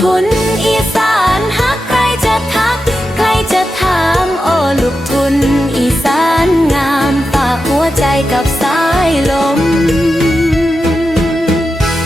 ทุนอีสานฮักใครจะทัก ใครจะถามโอ้ลูกทุนอีสานงามฝากหัวใจกับสายลม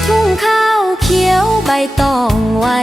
ทุ่งข้าวเขียวใบตองไว้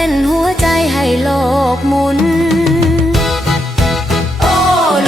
เป็นหัวใจให้โลกหมุน โอ้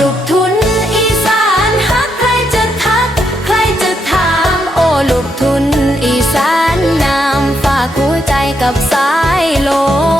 ลูกทุนอีสานฮักใครจะทัก ใครจะถาม โอ้ลูกทุนอีสานนำฝากหัวใจกับสายลม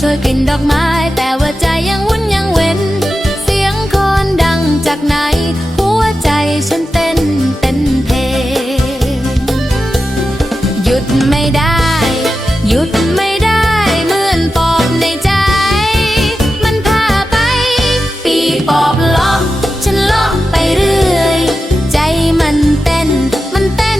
เธอยกลิ่นดอกไม้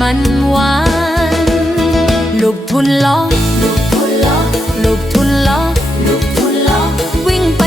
มันหวานลูกทุนล้อลูกทุนล้อลูกทุนล้อวิ่งไป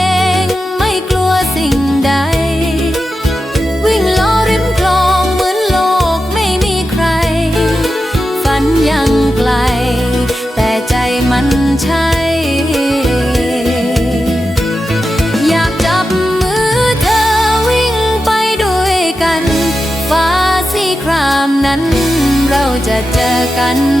one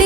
ลี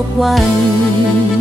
ทุกวัน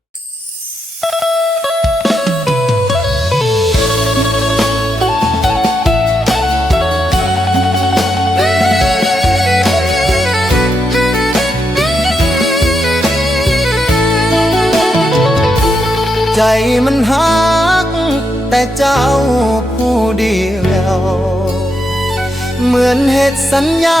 เหมือนเหตุสัญญา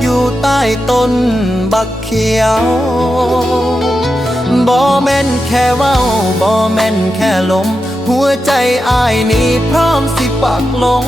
อยู่ใต้ต้นบักเขียวบ่แม่นแค่เว้าบ่แม่นแค่ลม หัวใจอายนี้พร้อมสิปักลง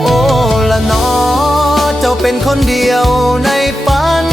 โอ้ละนอเจ้าเป็นคนเดียวในฝัน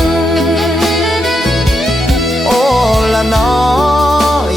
โอ้ละนอ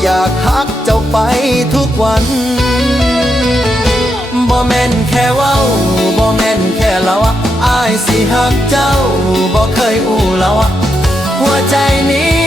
อยากฮักเจ้าไปทุกวัน แม่นแค่เว้าบ่แม่นแค่เราอะอายสิฮักเจ้าบ่เคยอู้เราอะหัวใจนี้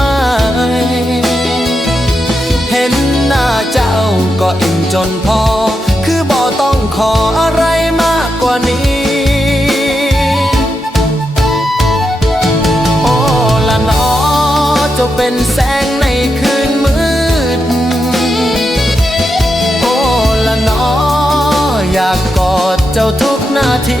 ที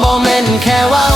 บ่แม่นแค่เว้า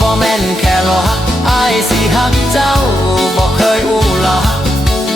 บ่แม่นแค่รออายสิฮักเจ้าบ่เคยอู้ลา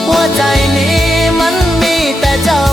หัวใจนี้มันมีแต่เจ้า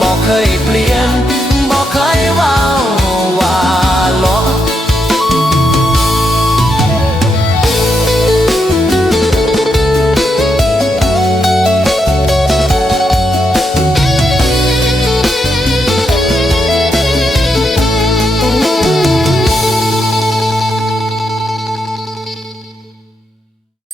บ่เคย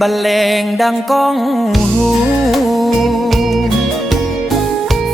บรรเลงดังก้องหู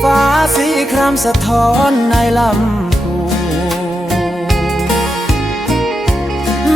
ฟ้าสีครามสะท้อนในลำพู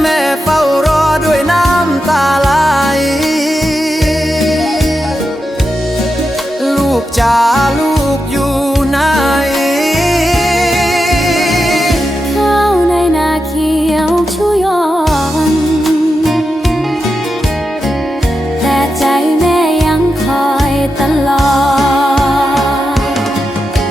แม่เฝ้ารอด้วยน้ำตาไหลลูกจ๋าลูก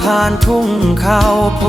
ผ่านทุ่งข้าวโพ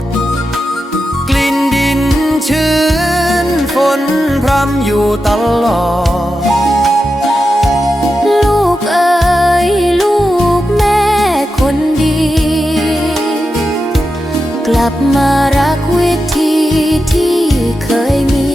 ด กลิ่นดินชื้นฝนพรำอยู่ตลอด ลูกเอ๋ยลูกแม่คนดี กลับมารักวิธีที่เคยมี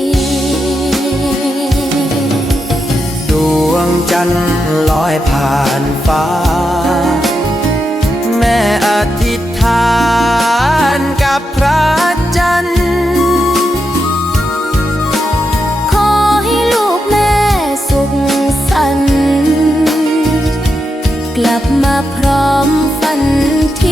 ดวงจันทร์ลอยผ่านฟ้า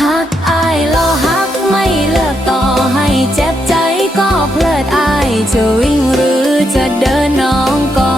หักอายรอหักไม่เลิกต่อให้เจ็บใจก็เพลิดอายจะวิ่งหรือจะเดินน้องก็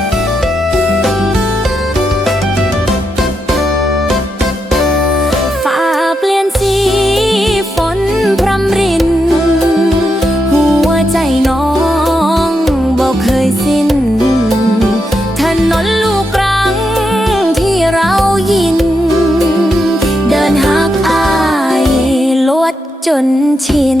จนชิน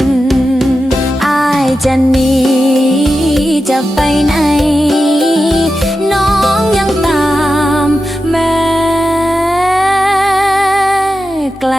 อายจะหนีจะไปไหน น้องยังตามแม่ไกล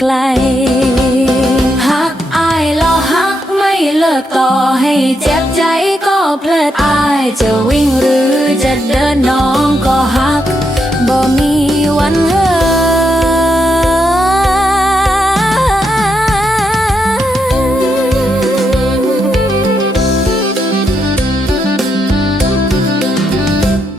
ไกลหักอายแล้วหักไม่เลิกต่อให้เจ็บใจก็เพลิดอายจะวิ่งหรือจะเดินน้องก็หักบ่มีวันเลิก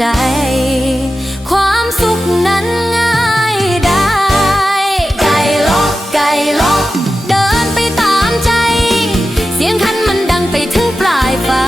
ใจ ความสุขนั้นง่ายได้ ไก่ล็อกไก่ล็อกเดินไปตามใจ เสียงคันมันดังไปถึงปลายฟ้า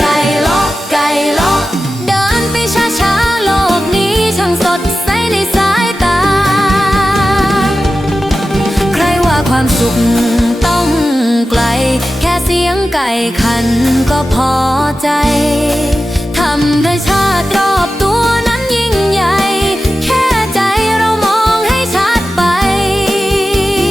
ไก่ล็อกไก่ล็อกเดินไปช้าๆโลกนี้ช่างสดใสในสายตา ใครว่าความสุขต้องไกล แค่เสียงไก่ขันก็พอใจ